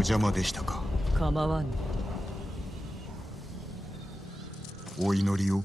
邪魔でしたか？構わぬお祈りを？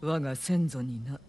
我が先祖にな。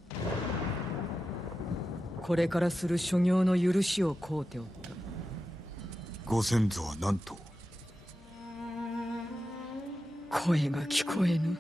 これからする所業の許しを請うておった。ご先祖は何と？声が聞こえぬ。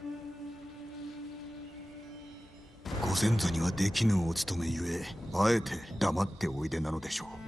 ご先祖にはできぬお務めゆえあえて黙っておいでなのでしょう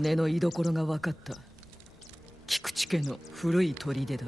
姉の居所が分かった。菊池家の古い砦だ。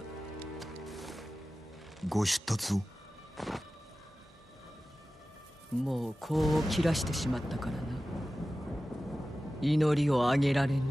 ご出立を？もう香を切らしてしまったからな。祈りをあげられぬ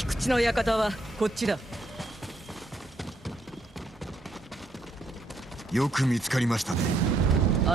菊池の館はこっちだよく見つかりましたね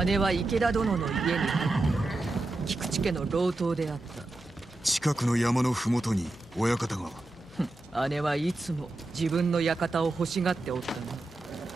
姉は池田殿の家に入って菊池家の老頭であった近くの山の麓に親方が姉はいつも自分の館を欲しがっておったな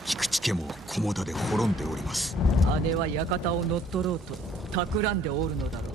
菊池家も菰田で滅んでおります姉は館を乗っ取ろうと企んでおるのだろ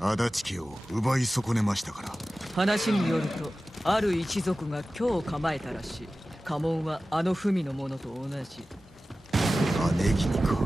う足立家を奪い損ねましたから話によるとある一族が今日構えたらしい。家紋はあの文のものと同じ。姉君か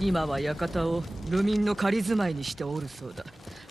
今は館を流民の仮住まいにしておるそうだ。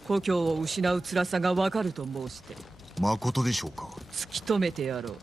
故郷を失う辛さがわかると申して。まことでしょうか？突き止めてやろう。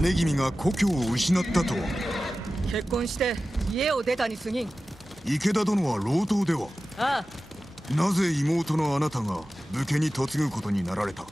姉君が故郷を失ったとは？結婚して家を出たに過ぎん。池田殿は老頭では？ああなぜ妹のあなたが武家に嫁ぐことになられた？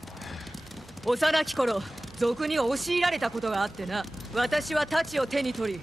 幼き頃賊に押し入られたことがあってな。私は太刀を手に取り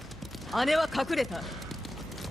姉は隠れた。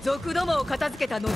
賊どもを片付けた後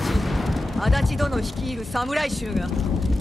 足立殿率いる侍衆が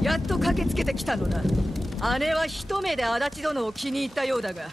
やっと駆けつけてきたのだ。姉は一目で足立殿を気に入ったようだが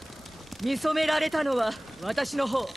見初められたのは私の方。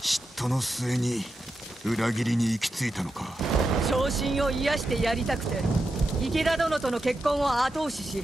嫉妬の末に裏切りに行き着いたのか？昇進を癒してやりたくて池田殿との結婚を後押しし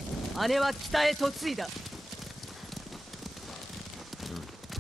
姉は北へ嫁いだ。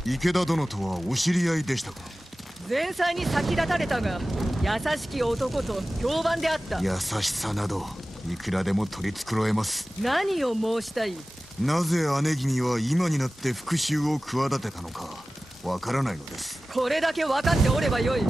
池田殿とはお知り合いでしたか？前妻に先立たれたが優しき男と評判であった。優しさなどいくらでも取り繕えます。何を申したい？なぜ姉君は今になって復讐を企てたのかわからないのです。これだけ分かっておればよい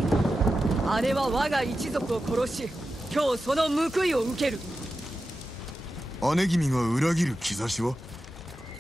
姉は我が一族を殺し今日その報いを受ける。姉君が裏切る兆しは？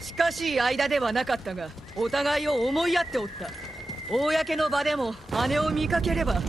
近しい間ではなかったがお互いを思い合っておった。公の場でも姉を見かければ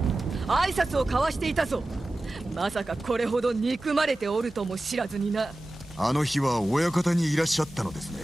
挨拶を交わしていたぞ。まさかこれほど憎まれておるとも知らずにな。あの日は親方にいらっしゃったのですね。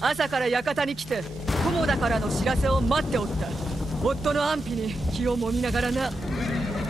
朝から館に来て菰田からの知らせを待っておった夫の安否に気をもみながらな。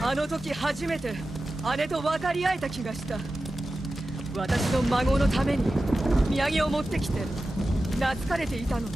あの時初めて姉と分かり合えた気がした。私の孫のために土産を持ってきて懐かれていたのに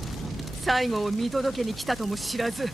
最後を見届けに来たとも知らず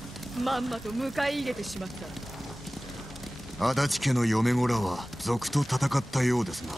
まんまと迎え入れてしまった。足立家の嫁子らは賊と戦ったようですが。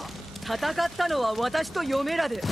戦ったのは私と嫁らで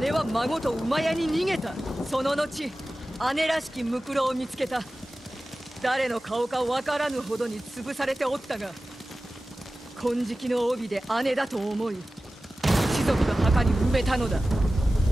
姉は孫と馬屋に逃げた。その後姉らしきムクロを見つけた誰の顔かわからぬほどに潰されておったが金色の帯で姉だと思い士族の墓に埋めたのだ。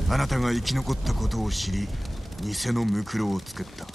あなたが生き残ったことを知り偽のムクロを作った。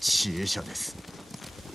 知恵者です。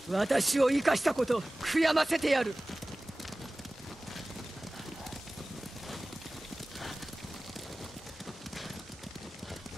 私を生かしたこと悔やませてやる。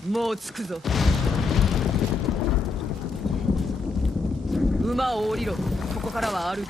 もう着くぞ馬を降りろ。ここからは歩く。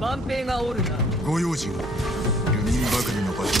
万平がおるな。ご用心を。ルミンばかりの場所で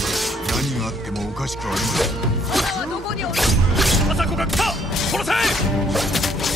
何があってもおかしくありません。はどこにおる？政子が来た。殺せ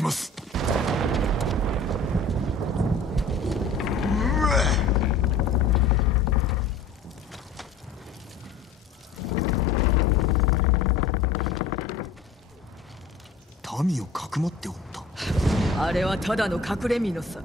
ば新手が来ます民をかくまっておった。あれはただの隠れ身のさ。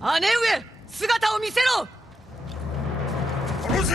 姉上姿を見せろ！殺せ！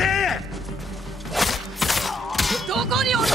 どこにおる？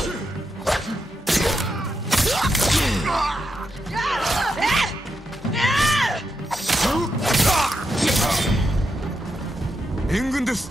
援軍です。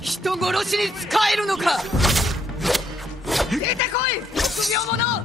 人殺しに使えるのか？出てこい！者！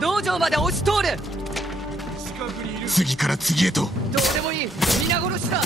道場まで押し通れ次から次へと。どうでもいい。皆殺しだ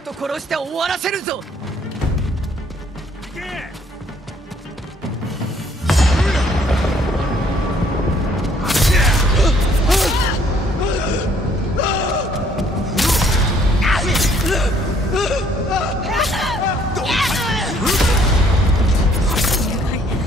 と殺して終わらせるぞ。行け。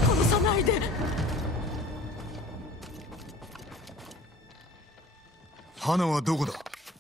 殺さないで。花はどこだ？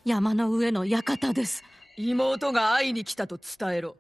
山の上の館です妹が会いに来たと伝えろ。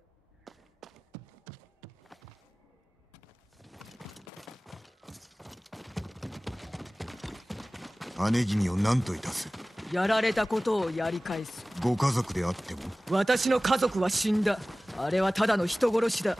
姉君を何といたす？やられたことをやり返す。ご家族であっても？私の家族は死んだ。あれはただの人殺しだ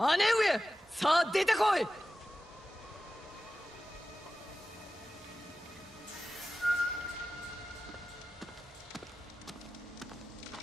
姉上さあ出てこい。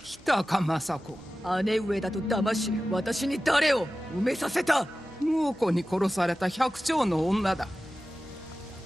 来たか政子。姉上だと騙し私に誰を埋めさせた。猛虎に殺された百姓の女だ。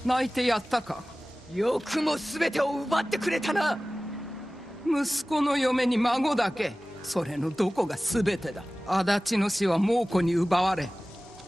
泣いてやったか。よくも全てを奪ってくれたな。息子の嫁に孫だけそれのどこが全てだ。足立の死は猛虎に奪われ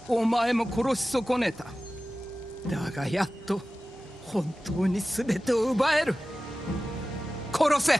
お前も殺し損ねた。だがやっと本当に全てを奪える。殺せ。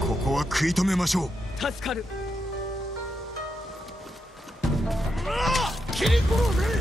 ここは食い止めましょう。助かる。お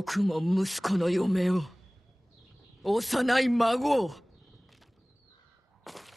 よくも息子の嫁を幼い孫を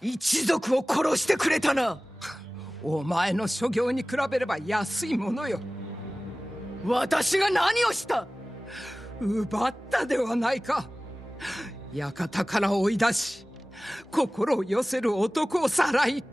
一族を殺してくれたな。お前の所業に比べれば安いものよ。私が何をした？奪ったではないか。館から追い出し心を寄せる男をさらい。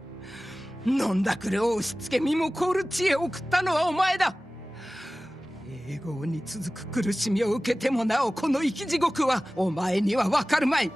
飲んだくれを押し付け身も凍る知恵を送ったのはお前だ。永劫に続く苦しみを受けてもなおこの生き地獄はお前には分かるまい。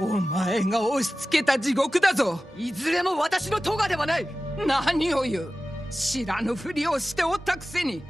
お前が押し付けた地獄だぞ。いずれも私の咎ではない。何を言う。知らぬふりをしておったくせに。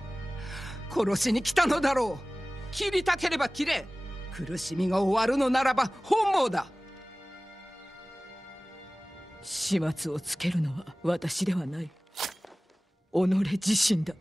殺しに来たのだろう。切りたければ切れ。苦しみが終わるのならば本望だ。始末をつけるのは私ではない。己自身だ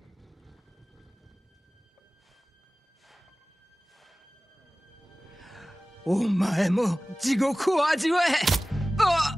お前も地獄を味わえ。あ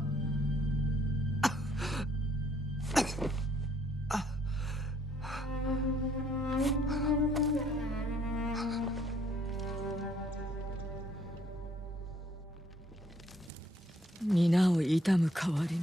皆を悼む代わりに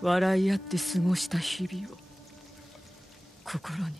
笑い合って過ごした日々を心に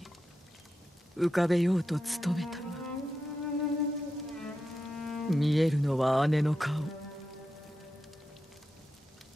浮かべようと努めたが見えるのは姉の顔。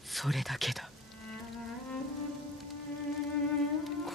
それだけだ。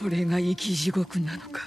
これが生き地獄なのか。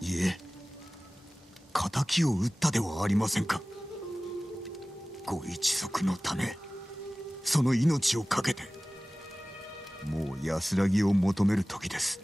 いえ。敵を討ったではありませんか。ご一族のためその命を懸けてもう安らぎを求める時です。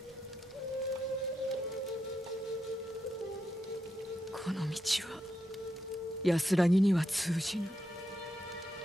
この道は安らぎには通じぬ。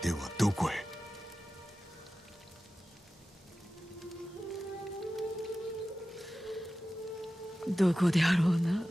ではどこへ？どこであろうな。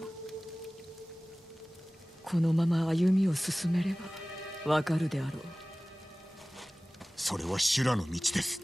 このまま歩みを進めれば。わかるであろそれは修羅の道です。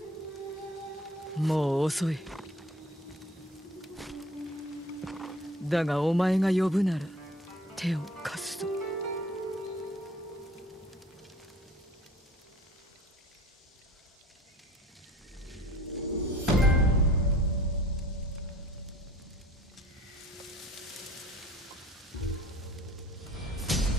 うもう遅い。だがお前が呼ぶなら手を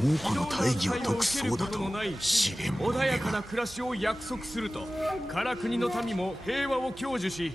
猛虎の大義を解くそうだと試練も穏やかな暮らしを約束す。ると唐国の民も平和を享受し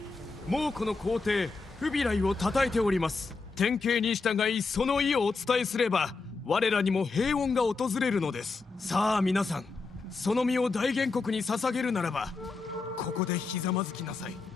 猛虎の皇帝不備来を称えております。典型に従いその意をお伝えすれば我らにも平穏が訪れるのです。さあ皆さんその身を大原国に捧げるならばここでひざまずきなさい。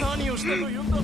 何をしたと言うんだ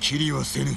切りはせぬ。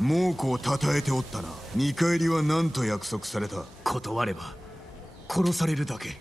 猛虎を称えておったな。見返りは何と約束された。断れば殺されるだけ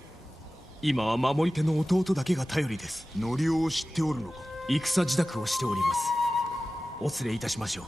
今は守り手の弟だけが頼りです。ノリオを知っておるのか？戦自宅をしております。お連れいたしましょう。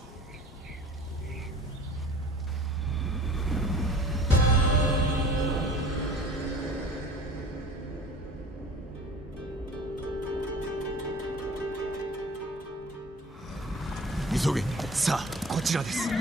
急げ。さあこちらです。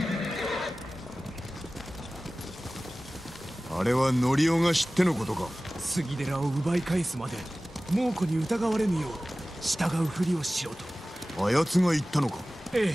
あれはノリオが知ってのことか杉寺を奪い返すまで猛虎に疑われぬよう従うふりをしろと。あやつが言ったのか。ええ。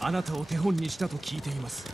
あなたを手本にしたと聞いています。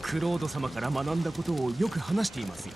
クロード様から学んだことをよく話していますよ。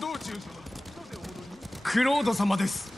道中様クロード様です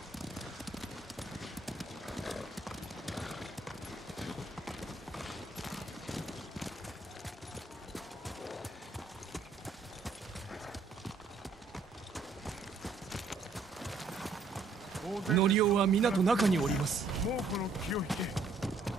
ノリオは港中におります。猛虎の気を引け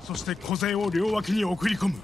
そして小勢を両脇に送り込む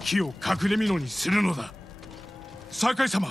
木を隠れ蓑にするのだ。酒井様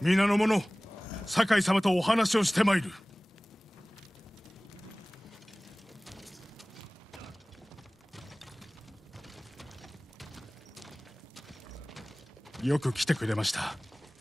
皆の者酒井様とお話をしてまいる。よく来てくれました。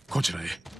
こちらへ。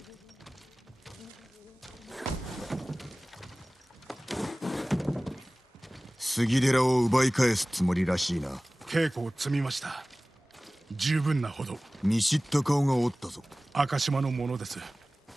杉寺を奪い返すつもりらしいな。稽古を積みました。十分なほど。見知った顔がおったぞ。赤島のものです。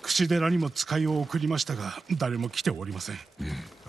櫛寺にも使いを送りましたが誰も来ておりません。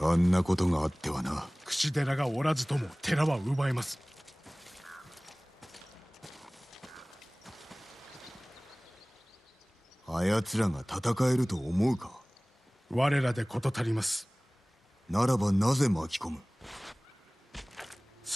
あんなことがあってはな。櫛寺がおらずとも寺は奪えます。あやつらが戦えると思うか。我らで事足ります。ならばなぜ巻き込む？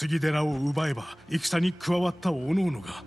杉寺を奪えば戦に加わった各々が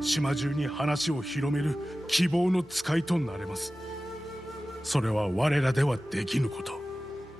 島中に話を広める希望の使いとなれます。それは我らではできぬこと。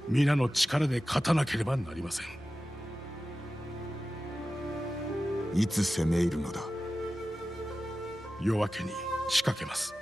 皆の力で勝たなければなりません。いつ攻め入るのだ？夜明けに仕掛けます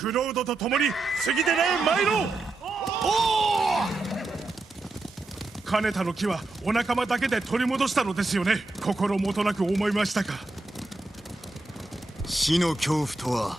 クロードと共に杉寺へ参ろう。金田の木はお仲間だけで取り戻したのですよね。心もとなく思いましたか。死の恐怖とは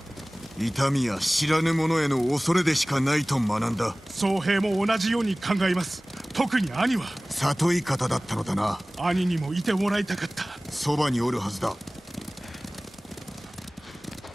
痛みや知らぬ者への恐れでしかないと学んだ。宗平も同じように考えます。特に兄は。里い方だったのだな。兄にもいてもらいたかった。そばにおるはずだ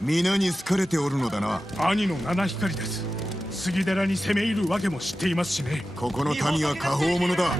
皆に好かれておるのだな。兄の七光です。杉寺に攻め入るわけも知っていますしね。ここの民は下方者だ。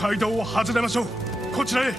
街道を外れましょう。こちらへ。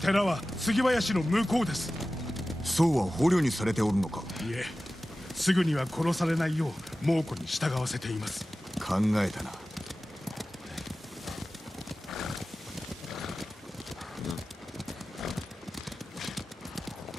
寺は杉林の向こうです。そうは捕虜にされておるのか。いえすぐには殺されないよう猛虎に従わせています。考えたな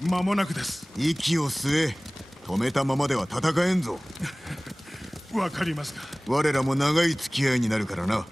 間もなくです。息を吸え。止めたままでは戦えんぞ。わかりますか。我らも長い付き合いになるからな。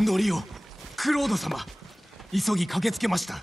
ノリオクロード様。急ぎ駆けつけました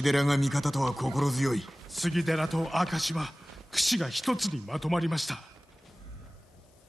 櫛寺が味方とは心強い。杉寺と明石は櫛が一つにまとまりました。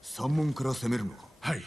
山門から攻めるのか？はい。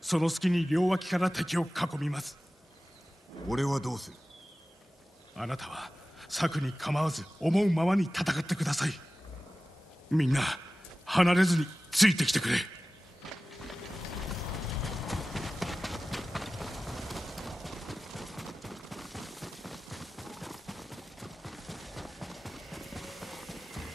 その隙に両脇から敵を囲みます。俺はどうする？あなたは策に構わず思うままに戦ってください。みんな離れずについてきてくれ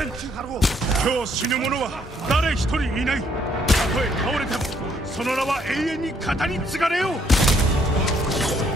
今日死ぬ者は誰一人いない。たとえ倒れてもその名は永遠に語り継がれよう。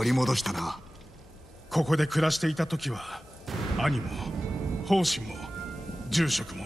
取り戻したな。ここで暮らしていた時は兄も法師も住職も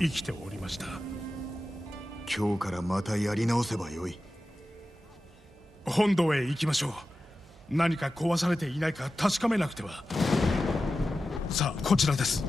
生きておりました。今日からまたやり直せばよい。本堂へ行きましょう。何か壊されていないか確かめなくては。さあこちらです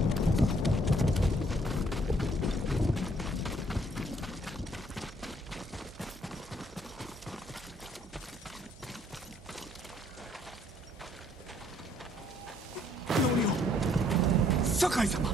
酒井様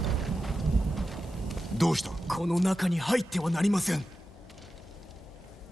どうしたこの中に入ってはなりません。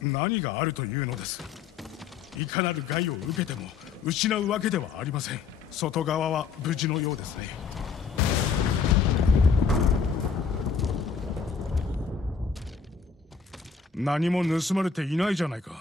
何があるというのです。いかなる害を受けても失うわけではありません。外側は無事のようですね。何も盗まれていないじゃないか。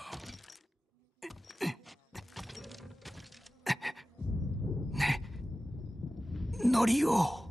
ノリオ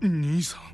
兄さん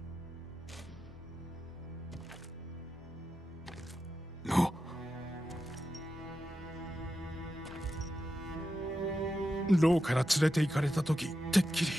牢から連れて行かれた時てっきり。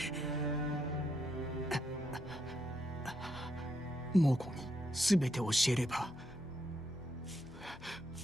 猛虎に全て教えれば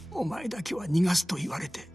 お前だけは逃がすと言われて。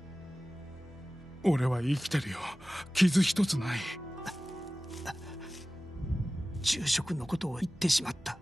俺は生きてるよ。傷一つない。住職のことを言ってしまった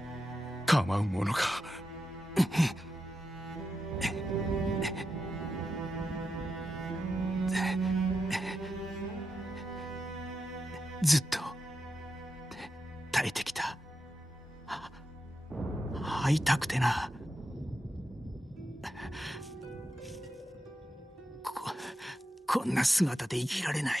姿で生きられない。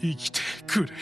生きてくれ。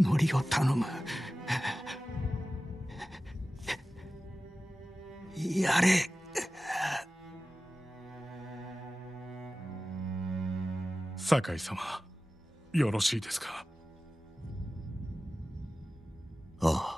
ノリを頼む。やれ。酒井様よろしいですか？ああ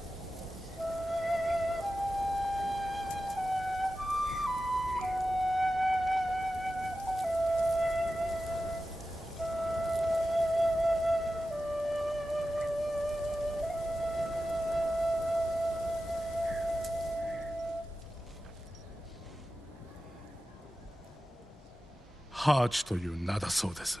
ハーチという名だそうです。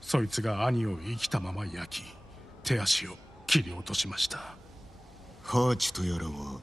そいつが兄を生きたまま焼き手足を切り落としました。ハーチとやらは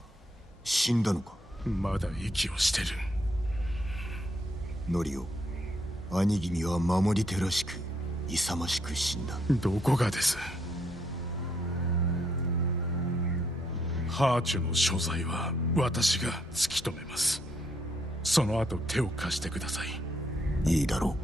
死んだのか？まだ息をしてる。ノリオ兄君は守り手らしく勇ましく死んだ。どこがです？ハーチュの所在は私が突き止めます。その後手を貸してくださいいいだろ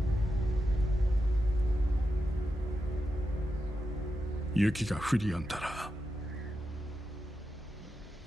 う。雪が降りやんだら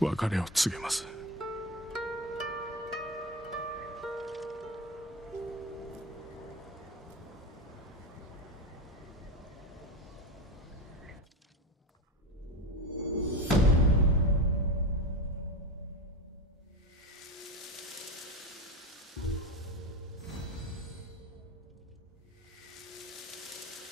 別れを告げます。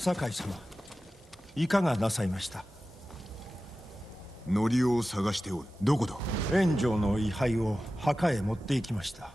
酒井様いかがなさいました？ノリオを探しておる。どこだ？炎上の位牌を墓へ持って行きました。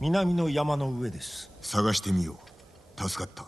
南の山の上です。探してみよう。助かった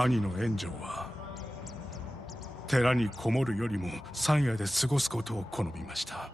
兄の炎上は寺にこもるよりも山野で過ごすことを好みました。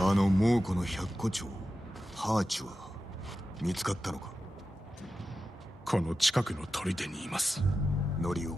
あの猛虎の百虎長ハーチは見つかったのか？この近くの砦にいます。ノリオ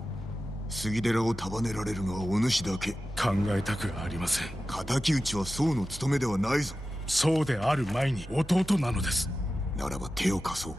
杉寺を束ねられるのはお主だけ。考えたくありません敵討ちは僧の務めではないぞ。そうである前に弟なのです。ならば手を貸そう。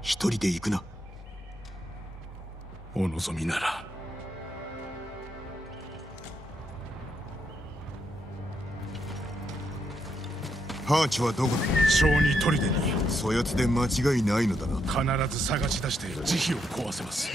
一人で行くなお望みなら。ハーチはどこだ？小児砦に。そやつで間違いないのだな。必ず探し出して慈悲を壊せます。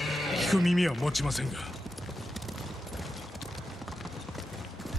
聞く耳は持ちませんが。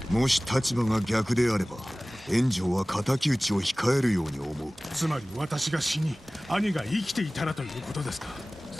もし立場が逆であれば炎上は敵討ちを控えるように思う。つまり私が死に兄が生きていたらということですか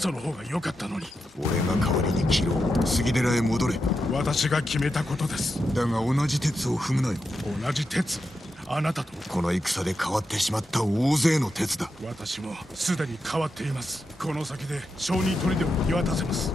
その方が良かったのに。俺が代わりに切ろう。杉寺へ戻れ。私が決めたことです。だが同じ鉄を踏むなよ。同じ鉄。あなたと。この戦で変わってしまった大勢の鉄だ。私もすでに変わっています。この先で証人砦を見渡せます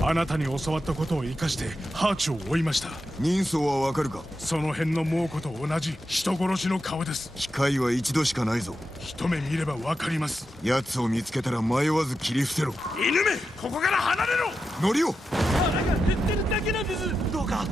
あなたに教わったことを生かしてハーチを追いました。人相はわかるか？その辺の猛虎と同じ人殺しの顔です。機会は一度しかないぞ。一目見ればわかります。奴を見つけたら迷わず切り伏せろ。犬め！ここから離れろ！ノリオ腹が減ってるだけなんです。どうか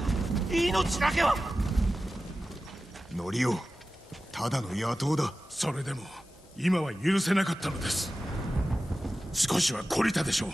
命だけは！ノリオただの野党だ。それでも今は許せなかったのです。少しは懲りたでしょう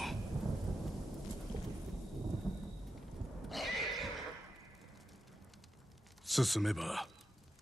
進めば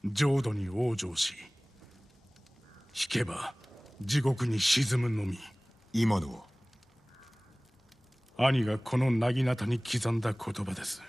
浄土に往生し引けば地獄に沈むのみ。今のは兄がこの薙刀に刻んだ言葉です。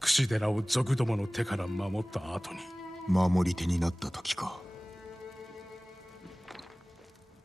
櫛寺を賊どもの手から守った後に。守り手になった時か。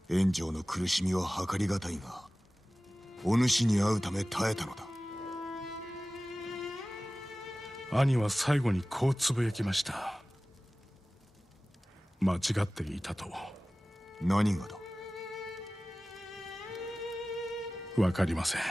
炎上の苦しみは計りがたいがお主に会うため耐えたのだ兄は最後にこうつぶやきました。間違っていたと。何がだ？わかりません。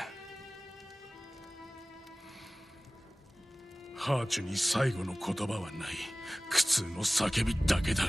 ハーチュに最後の言葉はない。苦痛の叫びだけだ。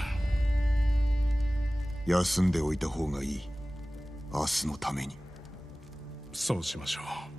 休んでおいた方がいい。明日のために。そうしましょう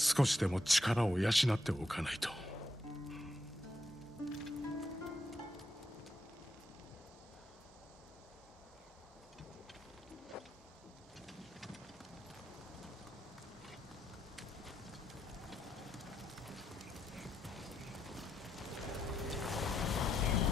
少しでも力を養っておかないと。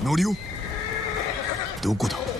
ノリオどこだ？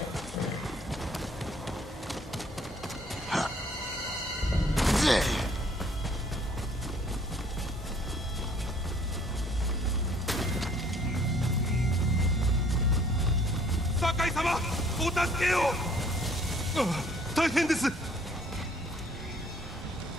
助けを大変です。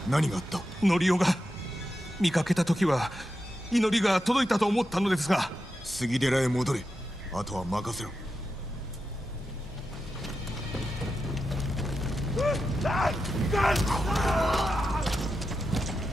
何があった？ノリオが見かけた時は祈りが届いたと思ったのですが。杉寺へ戻れ。あとは任せろ。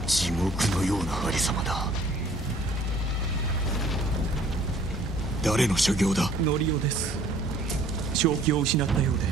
地獄のようなありさまだ。誰の所業だ？ノリオです正気を失ったようで。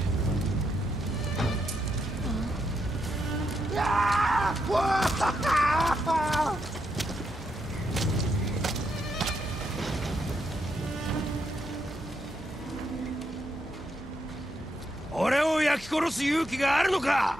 俺を焼き殺す勇気があるのか？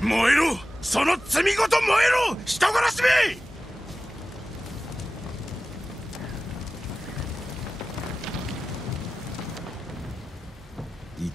燃えろ！その罪ごと燃えろ！人殺しめ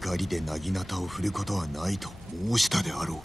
怒りでなぎなたを振ることはないと申したであろう。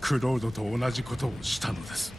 クロードと同じことをしたのです。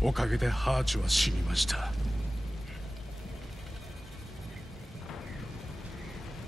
おかげでハーチは死にました。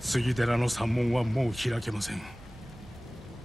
杉寺の山門はもう開けません。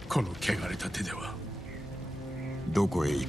この汚れた手では。どこへ行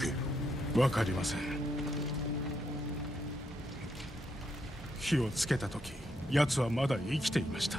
く？わかりません。火をつけた時奴はまだ生きていました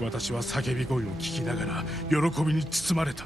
私は叫び声を聞きながら喜びに包まれた。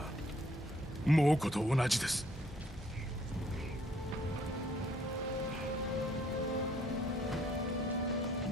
猛虎と同じです。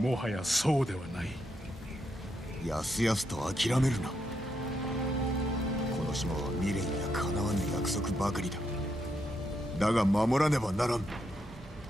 もはやそうではない。やすやすと諦めるな。この島は未練や叶わぬ約束ばかりだ。だが守らねばならん。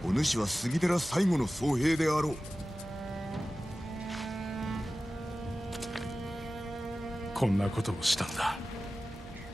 お主は杉寺最後の僧兵であろう。こんなことをしたんだ。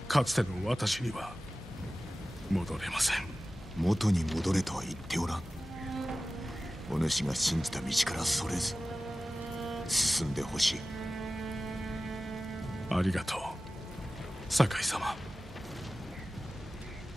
かつての私には戻れません。元に戻れとは言っておらん。お主が信じた道からそれず進んでほしい。ありがとう酒井様。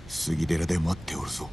杉寺で待っておるぞ